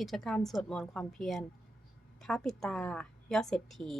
กิจกรรมสวดมนต์ความเพียร พระปิตา ยอดเศรษฐี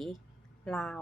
ลาว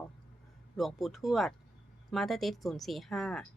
หลวงปู่ทวด มาเตอร์ติส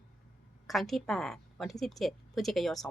045ครั้งที่ 8 วันที่ 17 พฤศจิกายน2568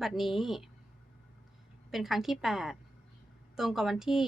บัดนี้ เป็นครั้งที่ 8 ตรงกับวันที่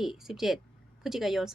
17 พฤศจิกายน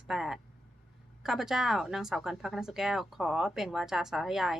2568 ข้าพเจ้านางสาวกันพักนสุแก้ว ขอเปล่งวาจาสาธยาย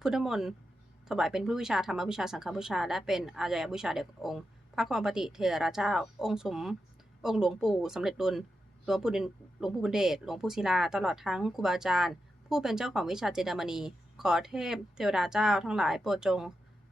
พุทธมนต์ถวายเป็นผู้วิชาธรรมวิชาสังฆวิชา และเป็นอาญาวิชาเด็กองค์ พระความปฏิเทระเจ้า องค์สม องค์หลวงปู่สำเร็จดุลหลวงปู่หลวงปู่บุญเดชหลวงปู่ศิลา ตลอดทั้งครูบาอาจารย์ ผู้เป็นเจ้าของวิชาเจดามณี ขอเทพเทวดาเจ้าทั้งหลายโปรดจง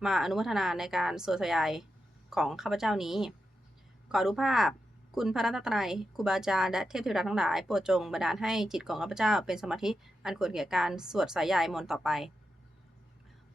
มาอนุโมทนาในการสวดสยาย ของข้าพเจ้านี้ ขอรูปภาพ คุณพระรัตนตรัยครูบาอาจารย์และเทพเทวดาทั้งหลายโปรดจงบันดาลให้จิตของข้าพเจ้าเป็นสมาธิอันควรแก่การสวดสายายมนต์ต่อไป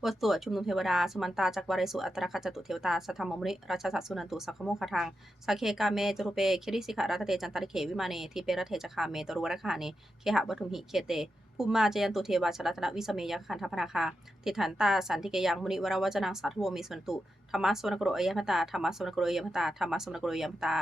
บทสวดชุมนุมเทวดา สมันตาจักวาริสุอัตตรคจตุเทวตาสัทธมมุนิราชสัสสุนันตุสักขโมคทังสัเคกาเมจรุเปคิริสิกะรัตเตจันตริเขวิมาเนทีเปรเทจคาเมตรุวรคาเนเคหะวัตุมหิเคเต ภูมิมาเจยันตุเทวาชรัตนวิสเมยคันทพนาคาติฐานตาสันติกยังมุนิวรวจนังสาธุโวมีสันตุธรรมะสวนกรอยัมตาธรรมะสวนกรอยัมตาธรรมะสวนกรอยัมตา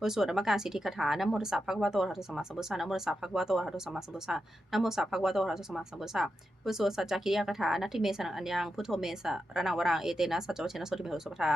บทสวดธรรมการสิทธิคาถานโมตัสสะภะคะวะโตอะระหะโตสัมมาสัมพุทธัสสะนโมตัสสะภะคะวะโตอะระหะโตสัมมาสัมพุทธัสสะนโมตัสสะภะคะวะโตอะระหะโตสัมมาสัมพุทธัสสะบทสวดสัจจคิริยคาถานัตถิเมสนังอัญญังพุทโธเมสระนังวรังเอเตนะสัจจวัชนะโสติเมหุสัพพทา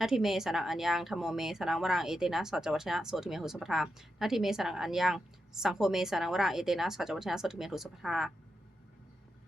นัตถิเมสนังอัญญังธรรมโมเมสนังวรังเอเตนะสัจจวัชนะโสติเมหุสัพพทานัตถิเมสนังอัญญังสังโฆเมสนังวรังเอเตนะสัจจวัชนะโสติเมหุสัพพทา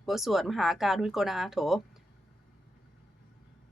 บทสวดมหาการุณโกนาโถ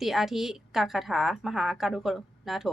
ติอาทิกาคาถามหาการุณโกนาโถ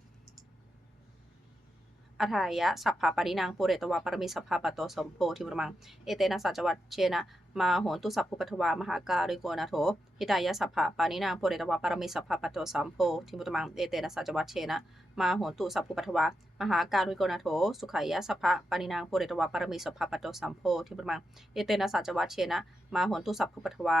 อัฏฐายะสัพพะปรินางปุเรตวาปรมิสัพพะปโตสมโพธิวรมัง เอเตนะสัจวัตเชนะ มาโหนตุสัพพุปทวามหาการิโกนาโถหิตายะสัพพะปานินางปุเรตวาปรมิสัพพะปโตสัมโพธิวรมัง เอเตนะสัจวัตเชนะ มาโหนตุสัพพุปทวามหาการิโกนาโถ สุขายะสัพพะปานินางปุเรตวาปรมิสัพพะปโตสัมโพธิวรมัง เอเตนะสัจจวัตเชนะ มาโหนตุสัพพุปทวา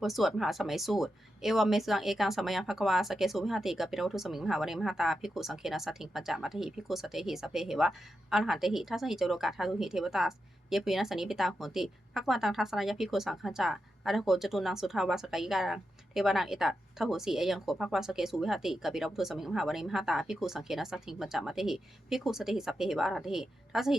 บทสวดมหาสมัยสูตร เอวเมสังเอกังสมัยังภควาสเกสุวิหาติกับปิโรทุสมิงมหาวเนมหาตาพิกขุสังเคนะสัตถิงปัญจมัทหิพิกขุสเตหิสเพเหวะอรหันเตหิทัสหิจโรกาทาตุหิเทวตา เยปุยนัสนิปิตาโหติภควาตังทัสนายภิกขุสังฆจาอัตโขจตุนังสุทาวาสกายิการังเทวานังเอตัทโหสีเอยังโขภควาสเกสุวิหติกับปิโรทุสมิงมหาวเนมหาตาภิกขุสังเคนะสัตถิงปัญจมัทหิภิกขุสเตหิสัพเพเหวะอรหันเตหิทัสหิ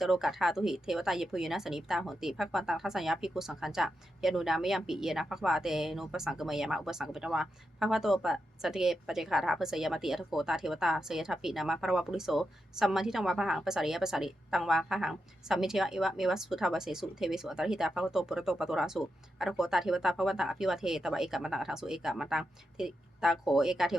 จโรกาทาตุหิเทวตาเยปุยนัสนิปิตาโหนติภควาตังทัสนายภิกขุสังฆจายานุดามยัมปิเยนะภควาเตนุปสังกเมยามะอุปสังกเปตวาพระวะโตปะสติเกปเจคาถาเพสยามติอัตโขตาเทวตาเสยทัพปินามาพระวะปุริโสสัมมาทิตังวาพหังปสาริยปสาริตังวาพหังสัมมิเทวะอิวะเมวะสุทาวเสสุเทเวสุอัตตหิตาพระโตปุรโตปตุราสุอัตโขตาเทวตาพระวันตังอภิวาเทตวะเอกะมันตังอัทังสุเอกะมันตังทิตาโขเอกาเท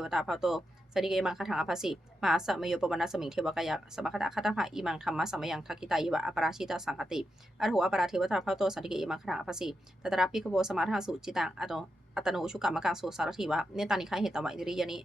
วตาพระโตสติเกมังคทังอภัสสิมาสมโยปวนาสมิงเทวกายะสมคตะคตังหะอิมังธรรมะสมยังทักกิตายิวะอปราชิตาสังคติอรโหอปราเทวตาพระโตสติเกมังคทังอภัสสิตตระปิกโวสมาทังสุจิตังอโตอัตโนชุกรรมกังสุสารถีวะเนตานิคาเหตตวะอิริยนิ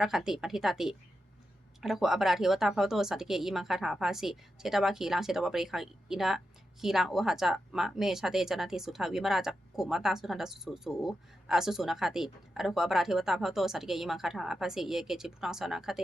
รักขันติปันทิตาติ รักขวอัปราเทวตาพระโตสัตติเกอิมังคาถาภาสิเชตวะขีรังเชตวะปริคังอินะขีรังโอหะจะมะเมชาเตจนาติสุทาวิมราจักขุมตังสุทันตสุสุสูอาสุสุนาคาติอรักขวอัปราเทวตาพระโตสัตติเกอิมังคาถาภาสิเยเกจิพุทังสนาคาเต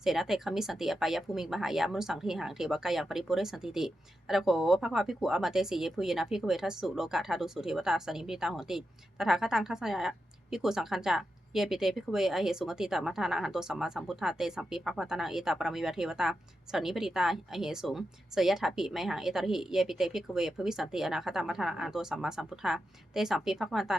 เสนาเตคามิสันติอปายะภูมิมหายามุสังทีหังเทวกายังปริปุเรสันติติอรักขวพระควาภิขุอมาเตสีเยพุเยนะภิกขเวทัสสุโลกะทาดุสุเทวตาสนิปิตาหติตถาคตังทัศนะพิขุสังคัญจะ เยปิเตพิกเวอเหสุงติตมัทานาหันโตสัมมาสัมพุทธาเตสัมปีภักวัตนังเอตาปรมิวเทวตาสนิปติตาอเหสุงเสยยถาปิไมหังเอตาริเยปิเตพิกเวภวิสันติอนาคตามัทานาหันโตสัมมาสัมพุทธาเตสัมปีภักวัต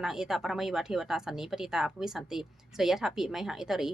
นังเอตาปรมิวเทวตาสนิปติตาภวิสันติเสยยถาปิไมหังเอตาริ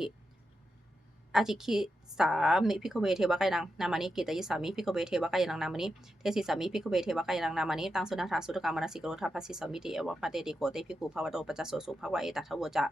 อาจิคิสามิพิกเวเทวกายนังนามานิกิตยิสามิพิกเวเทวกายนังนามานิเทสิสามิพิกเวเทวกายนังนามานิตังสุนันทาสุตกามนสิกโรธาภสิสามิติเอวังปาเตติโกเตพิกุภาวโตปัจจโสสุภาวะเอตัทวจะ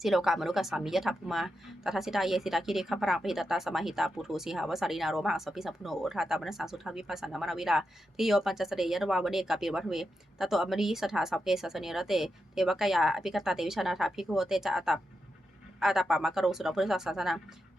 สิโลกามนุกัสสามิยะทัพพุมาตถาสิตาเยสิตาคิริขัพรังปหิตตาสมาหิตาปุถุสีหาวสารีนาโรมังสพิสัพพุโนโอทาตามนัสสังสุทาวิปัสสนามนาวิลาทิโยปัญจสเดยะวาวเดกาปิวัทเวตโตอมรีสถาสัพเกสสเนระเตเทวกายาอภิกตาเตวิชานาถาภิกขุเตจะอัตตอาตาปามะกะโรสุรพุทธศาสนา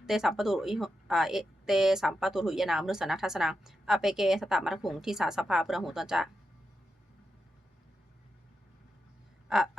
เตสัมปตุอิอ่าเตสัมปตุถุยนามนุสนาทัสนังอเปเกสตามัทขุงทิสาสภาพุรหุตนจะ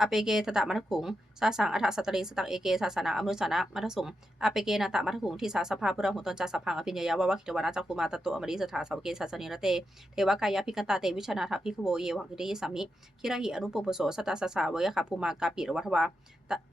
อเปเกตตะมัทขุงสาสังอัฏฐสัตตริงสตังเอเกสาสนาอมนุสานะมัทสุงอาเปเกนาตะมัทถุงที่สาสภาพุระหุตนจาสพังอภิญญาววะคิตวานาจักคุมาตโตอมริสถาสาวเกสาสนิรเตเทวกายพิกันตาเตวิชนาถพิขโวเยวังกิติยสามิคิระหิอนุปปโสสตาสสาวยะคภูมากาปิรวัทวา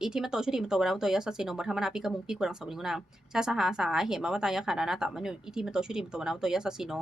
อิทิมโตชุติมโตวนาโตยัสสิโนมัทมนาปิกมุงพิกุรังสมิงุนางชาสหาสาเหมวตายขานานตะมนุอิทิมโตชุติมโตวนาโตยัสสิโน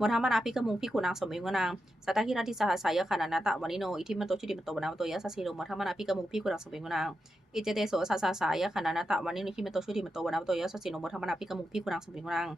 มทมนาปิกมุงพิกุนางสมิงุนางสัตตหิรติสหสายขานาตะวานิโนอิทิมโตชุติมโตวนาโตยสัสสิโนมทมนาพิกมุกพิกุรังสมิงุนางอิเจเตโสสาสาสายะขนานาตะวันนี้นิคิเมโตชุติเมโตวนาโตยะสสีโนโมธรรมนาพิกมุกพิกุนังสมิงุนัง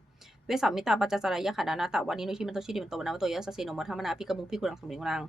เวสัมมิตาปัจจสารายะขนานาตะวันนี้นิคิเมโตชุติเมโตวนาโตยะสสีโนโมธรรมนาพิกมุกพิกุนังสมิงุนัง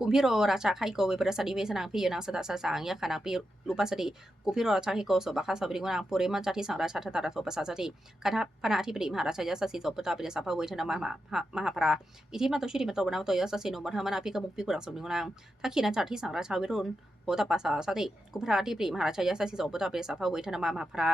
กุมพิโรราชาไคโกเวปรสดิเวสนังพิยนังสตสสังยะขนังปิรูปัสดิกุมพิโรราชาไคโกโสบะคาสบิงุนังปุริมันจาทิสังราชาทตตาระโสปัสสติคณะพนาธิปดิมหาราชยะสสิโสปตาปิเดสัพพเวทนามหามหาปราอิทิมันโตชุติเมโตวนาโตยะสสิโนมธรรมนาปิกมุงพิกุนังสมิงนังทักขินันจัตที่สังราชาวิรุณโหตปัสสสติกุมพราธิปริมหาราชยะสัสสิโสปุตตะเปสาภาเวทนามามหาพรา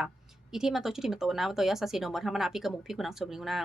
อิทิมันโตชุติมันโตวนะมันโตยะสัสสิโนมัทมนาพิกมุงพิกุนังสมิงนาง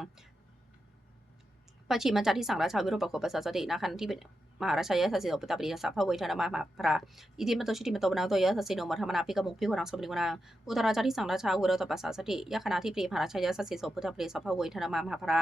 ปัจฉิมันจัดที่สั่งราชาวิรุปโคปัสสสตินาคันที่เป็นมหาราชยะสัสสิโสปุตตะเปสาภาเวทนามาหาพราอิทิมันโตชุติมันโตนะมันโตยะสัสสิโนมัทมนาพิกมุงพิกุนังสมิงุนาอุตราชาที่สั่งราชาวิรุตปัสสสติยะคณะที่ปริมหาราชยะสัสสิโสปุตตะเปสาภาเวทนามาหาพรา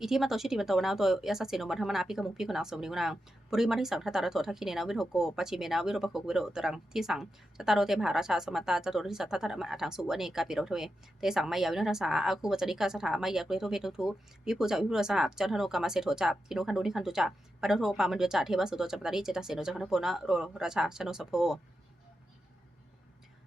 อิทิมันโตชุติมันโตนะมันโตยะสัสสิโนมัทมนาพิกมุงพิกุนังสมิงุนางปริมาทิสังทัตตาระโถทักขิเนนะวิโทโกปัจฉิเมนะวิโรปโควิโรตรังที่สังจตารโรเตมหาราชาสมัตตาจตุรทิสัทธัตถะมะอัถังสุวเนกาปิโรเทเวเตสังมายาวินัสสาอาคูวัจริกาสถามายาเกรโทเวทุทุวิภูจักวิภูรสหจันทโนกามาเสโถจักทินุคันดุนิคันตุจักปัตโทปามันเดือจักเทวสุโตจัปตาริเจตเสโนจักขันโพนะโรราชาชโนสโพ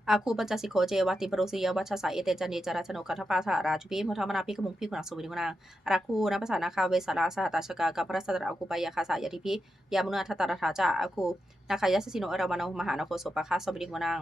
อาคูปัญจสิโคเจวัติปรุสียวัชสาเอเตจันเนจาราชโนกัทปาถาราจุปิมุทามนาพิกมุงพิกุนังสุวินิกุนังอาคูนัปสานาคาเวสาราสหตาชกากับพระสัตรอาคูปายาคาสายาทิพิยามุนาทัตตาราธาจาอาคูนาคายาสสิโนอรามานมหานโคโสปะคาสวินิกุนัง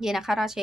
เยนะคาราเช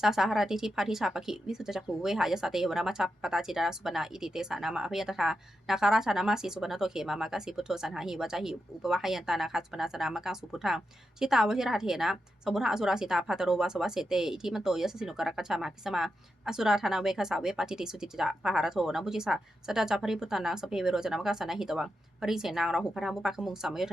สาสาหราติทิพาทิชาปะคิวิสุตจักขูเวหายสาเตวรามัชปปตาจิดาราสุปนาอิติเตสานามาอภยตถานาคาราชานามาสีสุปนโตเขมามากสีพุทโธสันหาหิวจาหิอุปวะหยันตานาคาสุปนาสนามากังสุพุทธังชิตาวชิราเถนะสมุทาอสุราสิตาพาตโรวาสวะเสเตอิทิมันโตยสสิโนกรกัจฉามาพิสมาอสุราธนาเวคสาเวปฏิติสุติจจะปหารโทนัมพุจิสะสัตตาจาภริพุตตานังสเปเวโรจนามกัสนาหิตวังปริเสนางราหุพระมุปะขมุงสัมยธ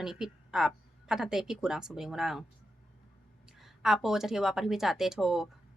นิพิอ่าพัทเตพิกุนังสมบิงวนัง อาโปจเทวาปฏิวิจารเตโท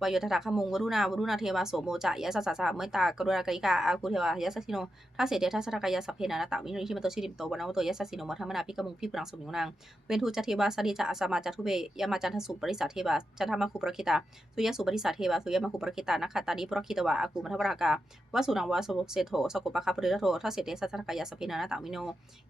วายโยธาขมุงวรุณาวรุณาเทวาโสโมจะยะสัสสะสะเมตตากรุณากริกาอาคูเทวายะสัสิโนทัสเสเดทัสสะกายะสัพเพนานตาวินุริชิมโตชิริมโตวนาโตยะสัสิโนมัทมนาพิกมุงพิปุรังสมิงนางเวนทูจเทวาสดิจะอาสมาจทุเบยามาจันทสุปริสาเทวาจันทมาคุปรคิตาสุยสุปริสาเทวาสุยมาคุปรคิตานักขตานิปุรคิตวาอาคูมัทวรากาวสุนังวาสเสโถสกุปะคาปริระโททัสเสเดทัสสะกายะสัพเพนานตาวิโน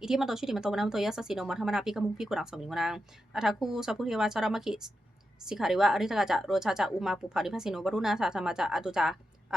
อิทิมโตชิริมโตวนาโตยะสัสิโนมัทมนาพิกมุงพิปุรังสมิงนางอัฐคูสัพพุเทวาชารมคิ สิขาริวะอริทกาจะโรชาจะอุมาปุภาริพัสิโนวรุณาสาธรรมจะอตุจา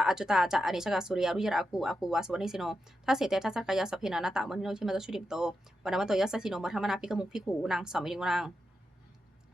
อาจุตาจะอเนชกาสุริยารุยราคูอาคูวาสวนิสิโนทัสเสเตทัสสกายาสเพนานาตะมันโนชิมาตชุดิมโตวันนมโตยัสสิโนมัทมนาปิกมุกพิขูนางสามิงนาง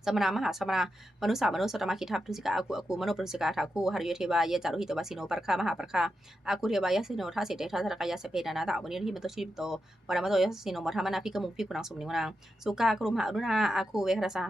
สมณามหาสมณามนุษย์สามนุษย์สตมาคิทัพทุสิกาอาคูอาคูมโนปรุสิกาถาคูหริยเทวาเยจารุหิตวาสิโนปรคามหาปรคาอาคูเทวายสิโนทัสเสเตทัสสกายาสเพนานาตะวันนี้ที่มันโตชิดิมโตวันนมโตยัสสิโนมัทมนาปิกมุกพิขูนางสมิงนางสุกากรุมหาอรุณาอาคูเวคราสา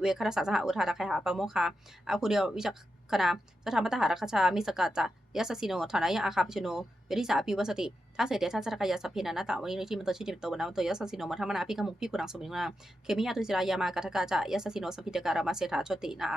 เวคาสาสหอุทาราคหาปโมคาอาคูเดียววิจักคณาสถามัตหาราคชา มิสกัจจะยัสสิโนฐานะยังอาคาปิชโนเวริสาปิวสติถ้าเสด็จทัศนกายาสเพนานาตะวันนี้ในที่มันตัวชิจิมโตวันนั้นตัวยัสสิโนมัทมนาพิกมุกพิกุนังสมิงนาเคมิยาตุสิรายามากัทกาจะยัสสิโนสัพิตการามาเสถาชตินา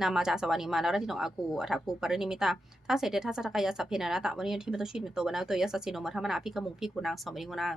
นามาจาสวานิมานารติโนอาคูอัฐาคูปรินิมิตาถ้าเสด็จทัศนกายาสเพนานาตะวันนี้ในที่มันตัวชิจิมโตวันนั้นตัวยัสสิโนมัทมนาพิกมุกพิกุนังสมิงนาง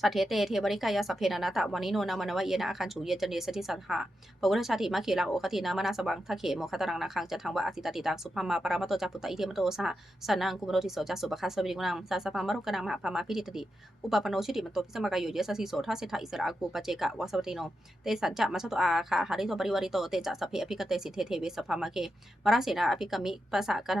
สัทเทเตเทวริกายาสเพนานาตะวานิโนนามานวะเยนะอาคันฉูเยจเนสติสัทธาพระพุทธชาติมาเขลังโอคตินามนาสวังทะเขโมคตรังนาคังจะทังวะอสิตติตังสุภามาปรามโตจัปุตตะอิเทมโตสหสนังกุมโรติโสจัสุปคัสสวิริกุนังสาสภามรุกนังมหาพามาพิติตติอุปปโนชิติมันโตพิสมกายโยเยสสิโสทัสเสถาอิสระกูปเจกะวาสวัติโนเตสัญจะมัสตุอาคาหาริโตปริวาริโตเตจะสเพอภิกเตสิเทเทเวสภามาเกมราเสนาอภิกมิปัสสะกาน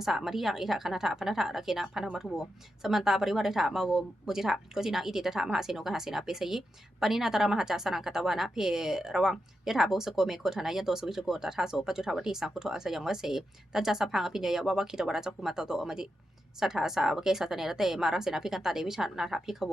าสะมาทิยังอิทะคณทะพันธะระเคนะพันธมัทโวสมันตาปริวาริถะมาโวมุจิทะโกจินังอิติตถะมหาเสโนกหาเสนาเปสยิปณินาตรมหาจัสนังกตวานะเพระวังยถาบุสโกเมโคธนายันโตสวิชโกตถาโสปัจจุทวัติสังคุโตอาสยังวเสตัจสพังอภิญญาวะวะคิตวราจักคุมาตโตอมติสัทธาสาวเกสัตเนรเตมารักเสนาพิกันตาเดวิชานาถพิขโว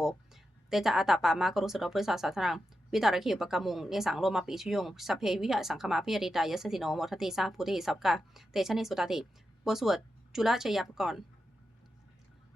เตจะอาตาปามากรุสุรพุทธศาสนาวิตารคิวปกมุงเนสังโลมาปิชยุงสเพวิหะสังคมาพิยริตายสติโนมทติสาพุทธิสัพกาเตชะนิสุตติบทสวดจุลชยปกรณ์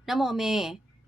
นโมเม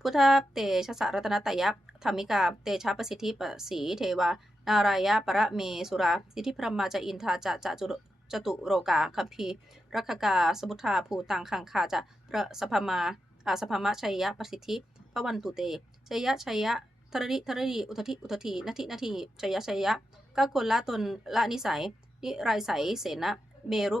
พุทธเตชะสะรัตนตยะ ธรรมิกาเตชะประสิทธิปสีเทวานารายะประเมสุราสิทธิพรหมาจะอินทาจะจะจุจตุโรกาคัมพีรักกา สมุทาภูตังคังคาจะพระสพมาอาสพมะชัยยะประสิทธิพระวันตุเตชัยยะชัยยะทรดิทรดีอุทธิอุทธินาทินาทีชัยยะชัยยะก็คนละตนละนิสัย นิไรใสยเสนะเมรุ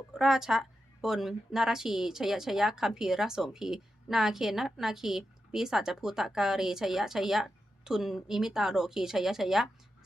ราชะบนนารชีชยชยคัมพีรสมพี นาเคนะนาคีปีศาจภูตะการีชยชย ทุนนิมิตาโรคีชยชยะ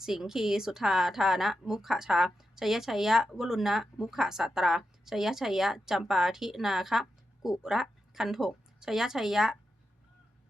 สิงคีสุธาธานะมุขชาชยชยวรุณะมุขสัตราชยชยะจัมปาทินาคะกุระคันโถกชยชยะ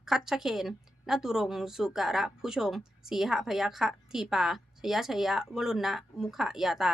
คัตชเคนนตุรงสุกะระผู้ชง สีหพยาคะทีปา ชยชยวรุณะมุขยาตา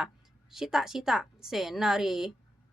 ชิตะชิตะ เสนนารี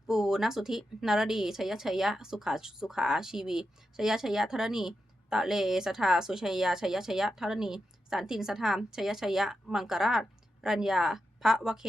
ปูนสุธินารดี ชยชยะ สุขาสุขาชีวี ชยชยธรณี ตะเลสทาสุชัยยาชยชยธรณีสันตินสถามชยชยมังกราช รัญญาพระวะเค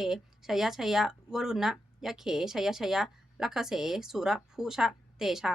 ชยชยวรุณะยะเขชยชยลัคเสสุรภูชะเตชา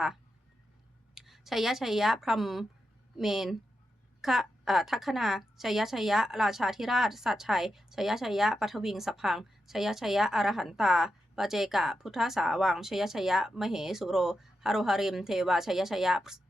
ชยชยพรมเมนคะทัคคนาชยชยราชาธิราช สัจชัยชยชยปัทวิงสพังชยชยอรหันตาปเจกะ พุทธสาวังชยชยมเหสุโรหารุหริม เทวาชยชย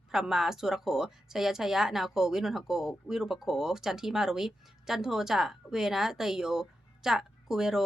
พรหมาสุรโข ชยชยนาโควินุทโก วิรุปโข จันทิมารวิ จันโทจะเวนะเตยโย จะกุเวโร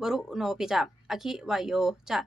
วรุโนปิจะอคิวายโย จะ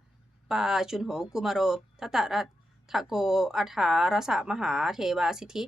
ปาจุนโหกุมารโรทัตะรัตทโกอัฐารสะมหาเทวาสิทธิ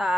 ตา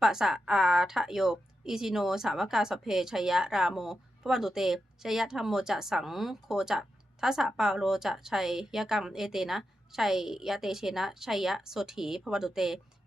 ปะสะอาทะโย อิจิโน สาวกาสเพชยรามโม พระวันตุเต ชยธรรมโมจะสังโคจะทัสสะปาโลจะชัยยกรรมเอเตนะ ชัยยะเตเชนะ ชัยยะโสถีพวัตุเต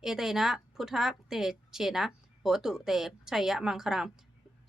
เอเตนะ พุทธเตเชนะโหตุเต ชัยยะมังครัง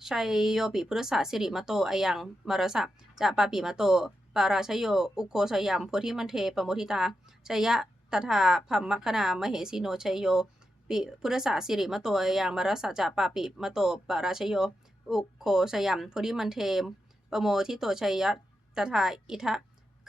ชัยโยปิพุทธศาสิริมโตอายังมารสะจะปาปิมโต ปาราชโย อุโคสยัมโพธิมันเทปโมทิตา ชัยยะตถาพัมมคนามเหสีโนชัยโย ปิพุทธศาสิริมโตอายังมารสะจะปาปิมโต ปาราชโย อุโคสยัมโพธิมันเทปโมทิโตชัยยะตถาอิทะ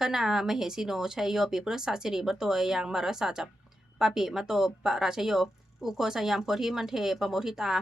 คณามเหสีโนชัยโยปิพุทธศาสิริมตอายังมารสะจะปาปิมโตปราชโย อุโคสยัมโพธิมันเทปโมทิตา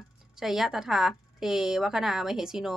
ชัยยะตถาเทวคณามเหสีโน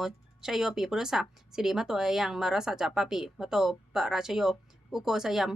ชยโยปิพุทธะสิริมโตยังมารสจัปปปิมโตปราชโย อุโกสยัม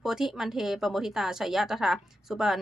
โพธิมันเทปโมทิตาชยยะตถาสุปัน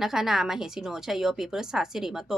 นคานามเหสิโนชยโยปิพุทธะสิริมโต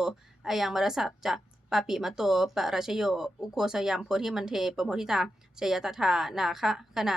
อายังมารสจะ ปปิมโตปราชโย อุโกสยัมโพธิมันเทปโมทิตาชยตถานาคะคณา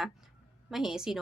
มเหสิโน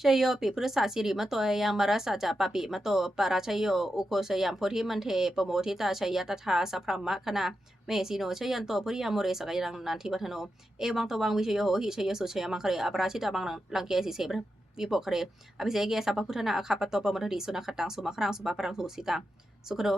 ชยโยปิพุทธศาสิริมโตยังมารสาจะปปิมโตปราชโย อุโคสยามโพธิมันเทปโมทิตาชัยตถาสัพพรมะคณาเมสิโนชยันโตพุทธิยามโมเรสกยังนันทิวัฒโน เอวังตวังวิชโยโหหิชยสุชยมังคเรอปราชิตาบังลังเกสิเสปวิปกคเรอภิเสเกสัพพุทธนาอคาปโตปมทดิสุนัขตังสุมาครังสุบาปรังสุสิตังสุขโด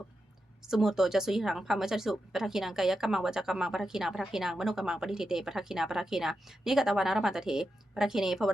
สมุตโตจะสุยิทังพามจัสสุปทักขินังกายกัมมังวจกัมมังปทักขินังปทักขินังมโนกัมมังปฏิทิเตปทักขินาปทักขินานิกตวานารมันตเถปทักขิเนภว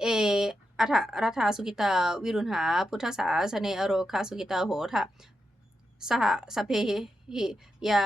เออัฏฐรัฐาสุกิตาวิรุณหา พุทธศาสเนอโรคาสุกิตาโหทะสหสเพหิยา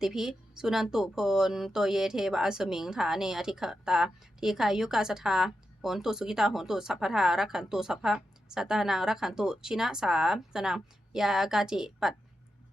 ติพิ สุนันตุโพนโตเยเทวะอสมิงฐาเนอธิคตา ทีคายุกาสทาโหนตุสุกิตาโหนตุสัพพทารักขันตุสัพพะสัตตานังรักขันตุชินะสาสนัง ยากาจิปัต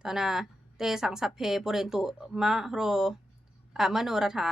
ตนา เตสังสัพเพปุเรนตุมะโรอะมโนรถา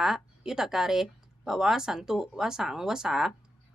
ยุตการเรปวะสันตุวสังวสา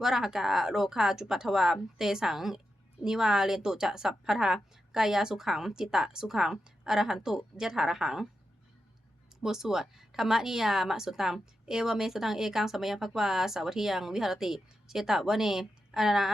วรากาโรคาจุปัทวา เตสังนิวาเรนตุจะสัพพทากายาสุขัง จิตตะสุขัง อรหันตุยถารหัง บทสวด ธรรมนิยามะสุตัง เอวเมสตัง เอกังสมัยภักวา สาวัติยัง วิหารติเจตวเนอานา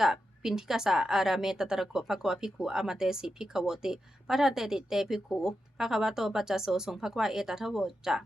กะ ปินทิกาสะอาราเมตตะระโกภควาภิขุอามาเตสิภิขโวติปัทเตติเตภิขุภควะโตปัจจโสสุงภควาเอตัทโวจะ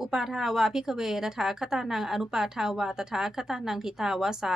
อุปาทาวาพิกเวตถาคตานังอนุปาทาวาตถาคตานังทิตาวาสา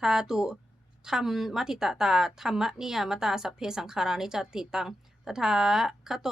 ทาตุธรรมมัติตตาธรรมนิยามตาสัพเพสังขารานิจติตังตถาคโต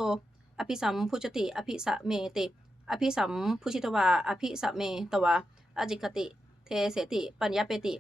อภิสัมพุจติ อภิสะเมติ อภิสัมพุชิตวา อภิสะเมตวาอจิกติ เทเสติ ปัญญาเปติ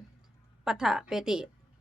ปัฏฐเปติ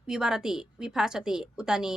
วิวารติ วิภาชติ อุตานี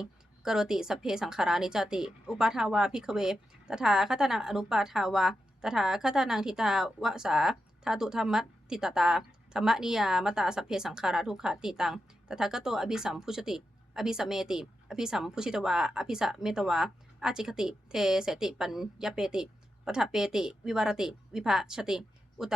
กรติสัพเพสังขารานิจติ อุปาทาวาพิกเว ตถาคตานังอนุปาทาวา ตถาคตานังทิตาวะสาธาตุธรรมติตตา ธรรมนิยามตาสัพเพสังขาราทุกขติตัง ตถาคตโตอภิสัมพุชติ อภิสัมเมติ อภิสัมพุชิตวา อภิสัมเมตวา อาจิคติ เทเสติปัญญเปติปัฏเปติ วิวารติ วิภาชติ อุต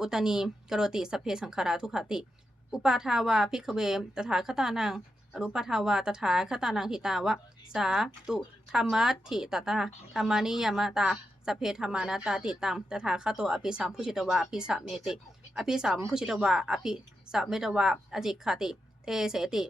อุตานีกรติสพเพสังขาราทุขติ อุปาทาวาพิกเวตถาคตานังอนุปทาวาตถาคตานังหิตาวะ สาตุธรรมัติตตาธรรมานิยามตาสพเพธรรมานาตาติตังตถาคตโตอภิสัมพุชิตวาอภิสัมเมติ อภิสัมพุชิตวาอภิสัมเมตวาอจิคติ เทเสติ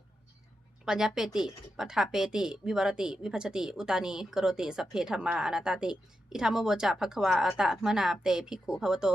ปัญญาเปติปัฏฐาเปติ วิวรติ วิพัชติ อุตานีกโรติสัพเพธรรมาอนาตาติ อิธรรมโวจะภควาอัตตมนาเตภิกขุภวโต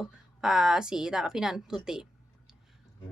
ปาสีตาอภินันทุติ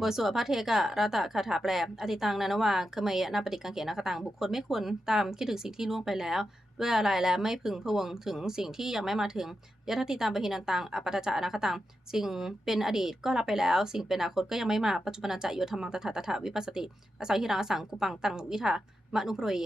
บทสวดพระเทกะรัตะคาถาแปล อติตังนานวาขมยะนาปฏิกังเขนาคตังบุคคลไม่ควรตามคิดถึงสิ่งที่ล่วงไปแล้ว ด้วยอะไรและไม่พึงพวงถึงสิ่งที่ยังไม่มาถึงยะทติตามปหินันตังอปัตจจะนาคตัง สิ่งเป็นอดีตก็รับไปแล้ว สิ่งเป็นอนาคตก็ยังไม่มาปัจจุบันจะโยธรรมังตถาตถาวิปัสสติอสังหิรังสังกุปังตังวิทามนุโพรเย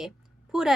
ผู้ใด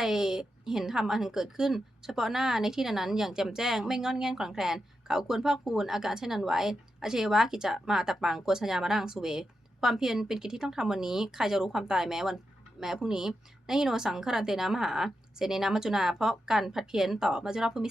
เห็นธรรมอันเกิดขึ้น เฉพาะหน้าในที่นั้นอย่างแจ่มแจ้งไม่งอนแง่นกลางแคลน เขาควรพอกพูนอาการเช่นนั้นไว้ อเชวะกิจะมาตับปังกวชัญญามารังสุเว ความเพียรเป็นกิจที่ต้องทำวันนี้ ใครจะรู้ความตายแม้วันแม้พรุ่งนี้นหิโนสังครันเตนะมหา เสนนามัจจุนา เพราะการผัดเพี้ยนต่อมัจจุราชผู้มี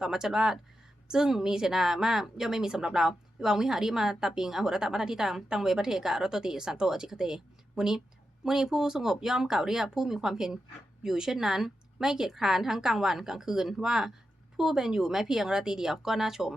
ต่อมัจจุราชซึ่งมีเสนามากย่อมไม่มีสำหรับเราวังวิหาริมาตาปิงอโหรตะมัทธิตังตังเวปเทกะรตติสันโตอจิคเตมุนี้มุนีผู้สงบย่อมกล่าวเรียกผู้มีความเพียรอยู่เช่นนั้น ไม่เกียจคร้านทั้งกลางวันกลางคืนว่า ผู้เป็นอยู่แม้เพียงราตรีเดียวก็น่าชม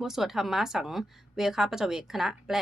บทสวดธรรมะสังเวคาปจจเวคคณะแปล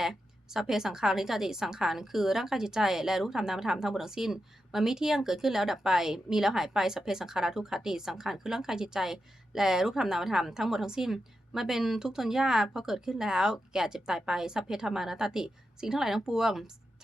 สัพเพสังขารนิจติสังขารคือร่างกายจิตใจและรูปธรรมนามธรรมทั้งหมดทั้งสิ้น มันไม่เที่ยงเกิดขึ้นแล้วดับไป มีแล้วหายไปสัพเพสังขาราทุกขติสังขารคือร่างกายจิตใจ และรูปธรรมนามธรรมทั้งหมดทั้งสิ้น มันเป็นทุกทนยากเพราะเกิดขึ้นแล้ว แก่เจ็บตายไปสัพเพธรรมานตติ สิ่งทั้งหลายทั้งปวง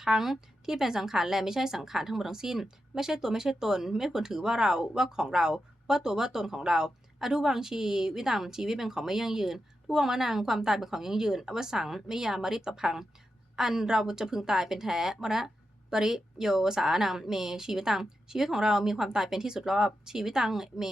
ทั้งที่เป็นสังขารและไม่ใช่สังขารทั้งหมดทั้งสิ้น ไม่ใช่ตัวไม่ใช่ตน ไม่ควรถือว่าเราว่าของเรา ว่าตัวว่าตนของเรา อดุวังชีวิตังชีวิตเป็นของไม่ยั่งยืน ทุวังมะนางความตายเป็นของยั่งยืน อวสังไม่ยามาริบตะพัง อันเราจะพึงตายเป็นแท้มรณะปริโยสานังเมชีวิตัง ชีวิตของเรามีความตายเป็นที่สุดรอบ ชีวิตังเม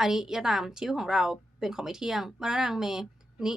อนิยตังชีวิตของเราเป็นของไม่เที่ยงมรณะเมนิ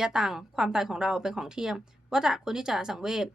ยตังความตายของเราเป็นของเที่ยงวัตะควรที่จะสังเวช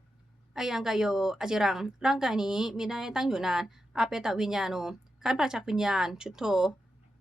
อายังกายโยอจิรัง ร่างกายนี้มีได้ตั้งอยู่นานอาเปตวิญญาโนการประจักษ์วิญญาณ ชุดโท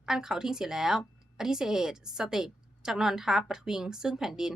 อันเขาทิ้งเสียแล้ว อธิเศษสติจากนอนทับปัทวิง ซึ่งแผ่นดิน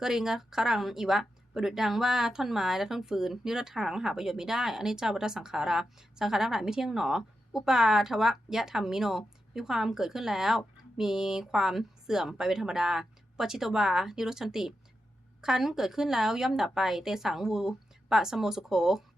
กริงครังอีวะ ประดุดดังว่าท่อนไม้และท่อนฟืน นิรถางหาประโยชน์ไม่ได้อันนี้เจ้าวัฏสังขารา สังขารทั้งหลายไม่เที่ยงหนอ อุปาทวะยะธรรมมิโน มีความเกิดขึ้นแล้ว มีความเสื่อมไปเป็นธรรมดาปชิตวา นิโรชันติ คันเกิดขึ้นแล้วย่อมดับไป เตสังวู ปะสโมสุโข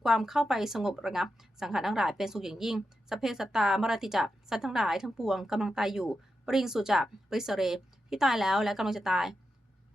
ความเข้าไปสงบระงับ สังขารทั้งหลายเป็นสุขอย่างยิ่งสเพสตามรติจักสัตว์ทั้งหลายทั้งปวงกำลังตายอยู่ ปริงสุจักปริสเร ที่ตายแล้วและกำลังจะตาย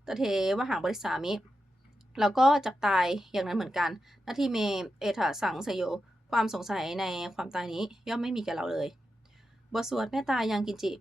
ตเทวหังบริสามิเราก็จะตายอย่างนั้นเหมือนกันนาทีเมเอถาสังสยโย ความสงสัยในความตายนี้ย่อมไม่มีแก่เราเลย บทสวดเมตตายยังกินจิ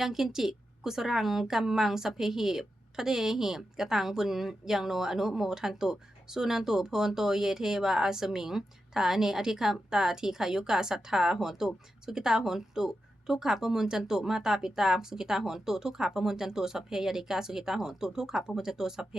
ยังกินจิ กุสรังกัมมังสเพหิพระเดหิกตังบุญยังโนอนุโมทันตุ สุนันตุโพนโตเยเทวาอาสมิง ฐาเนอธิคตาทีขายุกาสัทธาโหนตุ สุกิตาโหนตุ ทุกขาประมุนจันตุมาตาปิตา สุกิตาโหนตุ ทุกขาประมุนจันตุสัพเพยาติกา สุกิตาโหนตุ ทุกขาประมุนจันตุสัพเพ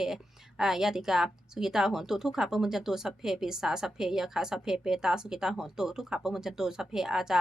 อายาติกา สุกิตาโหนตุ ทุกขาประมุนจันตุสัพเพปิสาสัพเพยาคาสัพเพเปตา สุกิตาโหนตุ ทุกขาประมุนจันตุสัพเพอาจา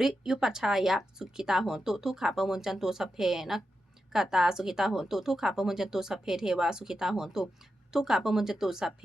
ริยุปัชายะ สุกิตาโหนตุ ทุกขาประมุนจันตุสัพเพนักกาตาสุกิตาโหนตุทุกขาประมุนจันตุสัพเพเทวาสุกิตาโหนตุ ทุกขาประมุนจตุสัพเพ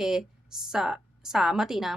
สะสามตินะ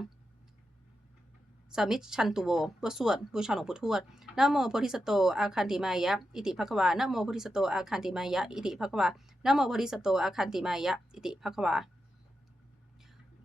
สามิชันตุโวบทสวดบูชาหลวงปู่ทวดนโมโพธิสตโต อาคันติมายะ อิติภควานโมโพธิสตโต อาคันติมายะ อิติภควานโมโพธิสตโต อาคันติมายะ อิติภควา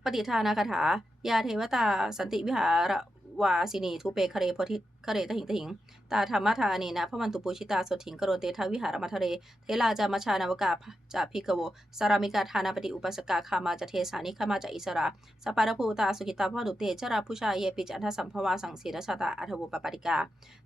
ปฏิทานาคาถา ยาเทวตา สันติวิหาร วาสินีทูเปคเรโพธิคเรตหิงตหิง ตาธรรมทานีนะพระวันตุปูชิตาสดถิงกโรเตทาวิหารมัทะเร เทลาจามชานาวกาจาพิกโว สารามิกาทานาปฏิอุปสกาคามาจะเทสานิขามาจะอิสระสปาระภูตาสุกิตาพ่อดุเตจราผู้ชายเยปิจันทสัมภวาสังสีรชาตาอัทวุปปปติกา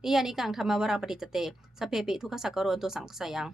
นิยานิกังธรรมวราปฏิจเต สเพปิทุกขสักกรวนตุสังสยัง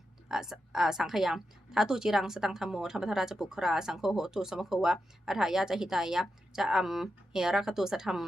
สังขยังท้าตุจิรังสตังธโมธรรมทราจปุครา สังโฆโหตุสมโควะอัฏฐายาจะหิตายะจะอัมเหรัคตุสธรรม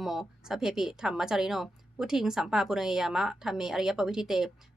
โมสเพปิธรรมจาริโนวุทิงสัมปาปุเรยามะธรรมเมอริยปวิธิเต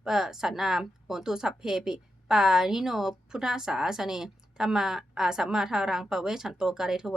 ปสันนามโหตุสัพเพปิ ปานิโนพุทธาสาสเนธรรมาอาสัมมาทารังปเวชันโตกาเรทว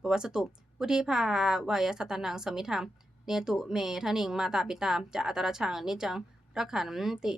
ปวัสตุวุธิภาวายสัตตนังสมิธรรมเนตุเมทนิงมาตาปิตามจะอัตราชังนิจังรักขันติ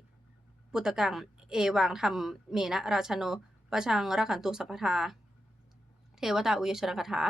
ปุตตกัง เอวังธรรมเมนะราชโนประชังรักขันตุสัพพทา เทวตาอุยชนคาถา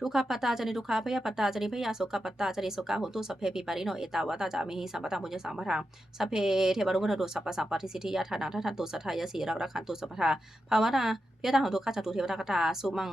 ทุกขปตาจริทุกขาพยาปตาจริพยาโสกปตาจริโสกาโหตุสัพเพปิปาริโนเอตาวตาจามิหิสัมปตังปุญญสัมปทางสัพเพเทวรุปนาตุสัพปสัมปทิสิทธิยาทานังทัทันตุสัทธายสีรักรักขันตุสัพพทาภาวนาพิยตาของทุกขจตุเทวตาคาถาสุมัง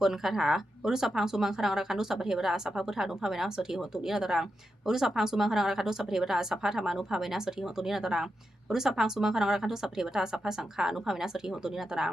กลคาถาโอรุสัพพังสุมังครังรักขันตุสัพเทวดาสัพพพุทธานุภาเวนะสถิโหตุนิรันตรังโอรุสัพพังสุมังครังรักขันตุสัพเทวดาสัพพธรรมานุภาเวนะสถิโหตุนิรันตรังโอรุสัพพังสุมังครังรักขันตุสัพเทวดาสัพพสังฆานุภาเวนะสถิโหตุนิรันตรัง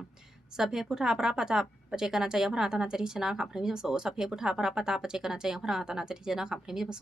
สัพเพพุทธาประปตาปเจกนันจยังพระนาตนาจติชนะขังพระมิจโสสัพเพพุทธาประปตาปเจกนันจยังพระนาตนาจติชนะขังพระมิจโส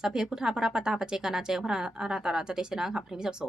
สัพเพพุทธาประปตาปเจกนันจยังพระนาตนาจติชนะขังพระมิจโส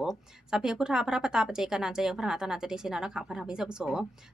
สัพเพพุทธาประปตาปเจกนันจยังพระนาตนาจติชนะขังพระมิจโส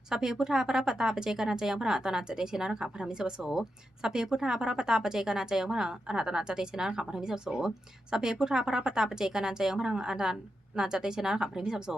สัพเพพุทธาประปตาปเจกนันจยังพระนาตนาจเติชนะขังพระมิจโสสัพเพพุทธาประปตาปเจกนันจยังพระนาตนาจติชนะขังพระมิจโสสัพเพพุทธาประปตาปเจกนันจยังพระนาจติชนะขังพระมิจโส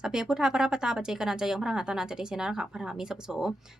สัพเพพุทธาประปตาปเจกนันจยังพระนาตนาจติชนะขังพระมิจโส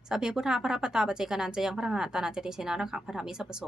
สัพเพพุทธาพระปตาปเจกนันจยังพระหัตตานาจติเชนะระขังพระธรรมิสัพโส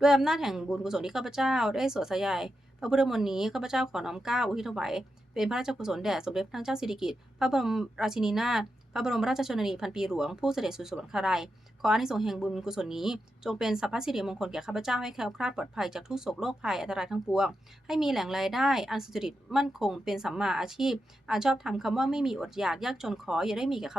ด้วยอำนาจแห่งบุญกุศลที่ข้าพเจ้าได้สวดสยายพระพุทธมนต์นี้ข้าพเจ้าขอน้อมก้าวอุทิศถวายเป็นพระราชกุศลแด่สมเด็จพระนางเจ้าสิริกิติ์พระบรมราชินีนาถ ระบรมราชชนนีพันปีหลวงผู้เสด็จสู่สวรรคาลัยขออานิสงส์แห่งบุญกุศลนี้ จงเป็นสัพพสิริมงคลแก่ข้าพเจ้าให้แคล้วคลาดปลอดภัยจากทุกโศกโรคภัยอันตรายทั้งปวง ให้มีแหล่งรายได้ อันสุจริตมั่นคง เป็นสัมมาอาชีพอันชอบทำคำว่าไม่มีอดอยากยากจนขออย่าได้มีแก่ข้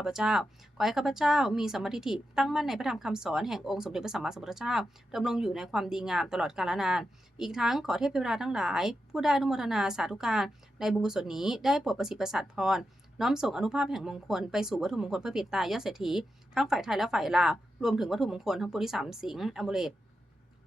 าพเจ้า ขอให้ข้าพเจ้ามีสัมมาทิฏฐิตั้งมั่นในพระธรรมคำสอนแห่งองค์สมเด็จพระสัมมาสัมพุทธเจ้าดำรงอยู่ในความดีงามตลอดกาลนาน อีกทั้งขอเทพเทวดาทั้งหลาย ผู้ได้อนุโมทนาสาธุการในบุญกุศลนี้ได้โปรดประสิทธิ์ประสาทพร น้อมส่งอนุภาพแห่งมงคลไปสู่วัตถุมงคลพระปิดตายาเศรษฐีทั้งฝ่ายไทยและฝ่ายลาวรวมถึงวัตถุมงคลทั้งปุริสามสิงห์อมเลต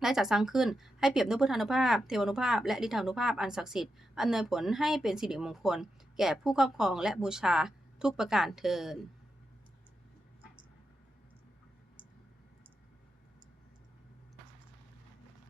ได้จัดสร้างขึ้นให้เปรียบด้วยพุทธานุภาพ เทวานุภาพ และฤทธานุภาพอันศักดิ์สิทธิ์อันเนยผลให้เป็นสิริมงคล แก่ผู้ครอบครองและบูชาทุกประการเทิน